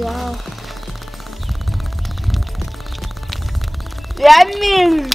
Wow. Yummy.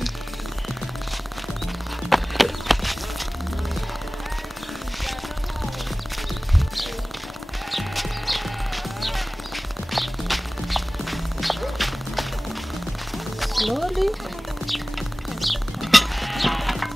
Slowly.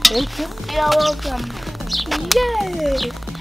Thank you. You're welcome. Yay.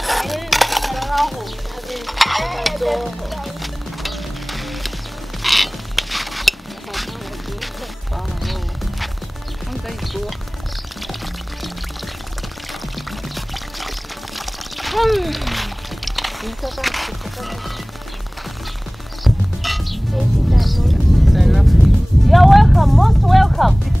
You're welcome, most welcome.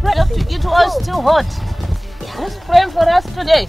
Pray. Have to eat while it's still hot. Who's praying for us today?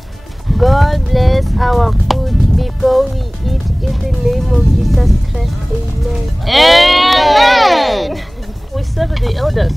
God bless our food before we eat in the name of Jesus Christ. Amen. Amen. We serve the elders.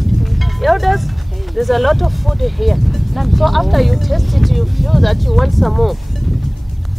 Elders, there's a lot of food here. So after you taste it, you feel that you want some more.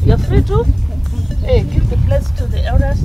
You're free to hey, give the plates to the elders.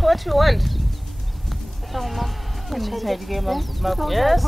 Yes, take what you want. Yes.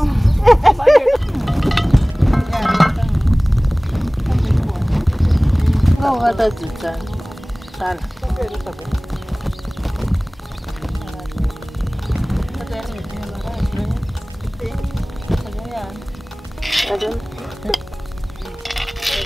Sana.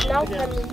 Now coming.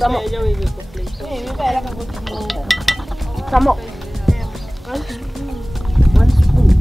No, some more. Some more. One spoon. One spoon.